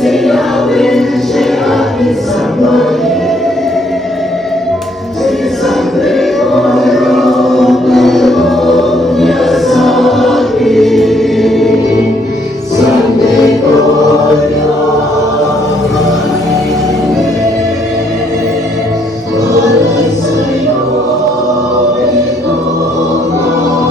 Sim, I'll be, she, I'll be,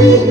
Thank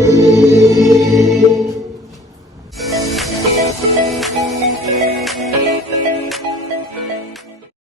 you.